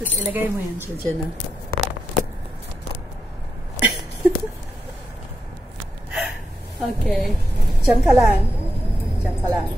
Tapos ilagay mo yan sa dyan ah. okay. Diyan ka lang. Diyan ka lang.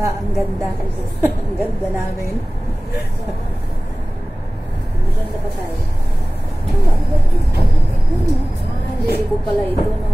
Diba? Ang ganda. Ang ganda namin. Maganda pa tayo. Ko pala ito. No?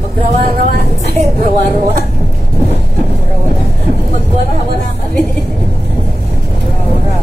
Magrawa-rawa. Ay, rawa-rawa. Wara-wara. Magwara-wara kami. Wara-wara.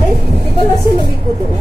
Ay, di pala sila ko doon.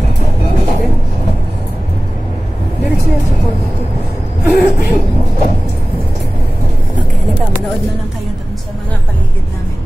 Okay. Diretso yan sa corner ko. okay, halika. Manood na lang kayo doon sa mga paligid namin.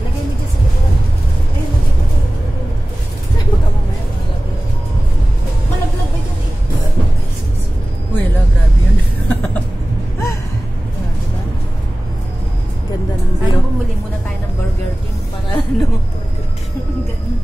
Lagay mo dyan sa likod. Ayun, lagay mo dyan. Ay, baka mamaya malagay. Malaglag ba dyan eh? Uy, ala, grabe yun. Ah, diba? Ganda ng Sana view. bumili muna tayo ng Burger King para ano. Ganun. Kung ano,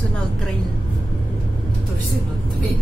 personal train. Personal train.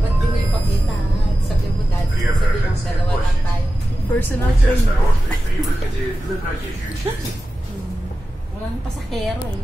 Ba't di mo ipakita? Sabi mo dati, sabi mo dalawa lang tayo. Personal Будьте train. осторожны при выходе на проезжую часть. Walang pasahero eh.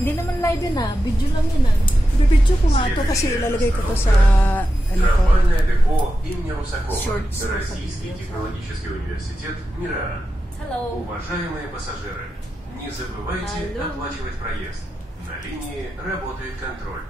Hindi naman live yun ah. Video lang yun ah. Bibidyo ko nga ito kasi ilalagay ko to sa ano ko. Трамвайное депо имени Русакова. Short, short, Российский short. технологический университет МИРА. Hello. Уважаемые пассажиры, не забывайте Алло. оплачивать проезд. На линии работает контроль.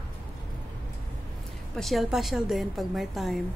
Pasyal-pasyal din pag may time.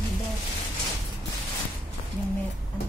Hindi. Yung may, ano?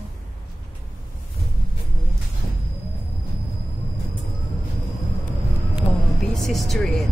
Oh, busy street.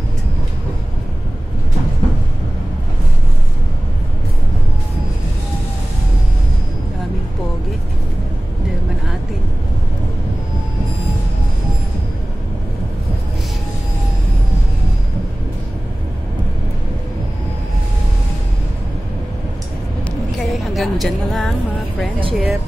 Hanggang dyan na lang mga friendship.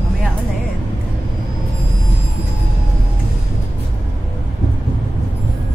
Mamaya ulit.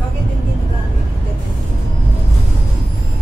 Bakit hindi internet?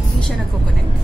Hindi siya nagko-connect.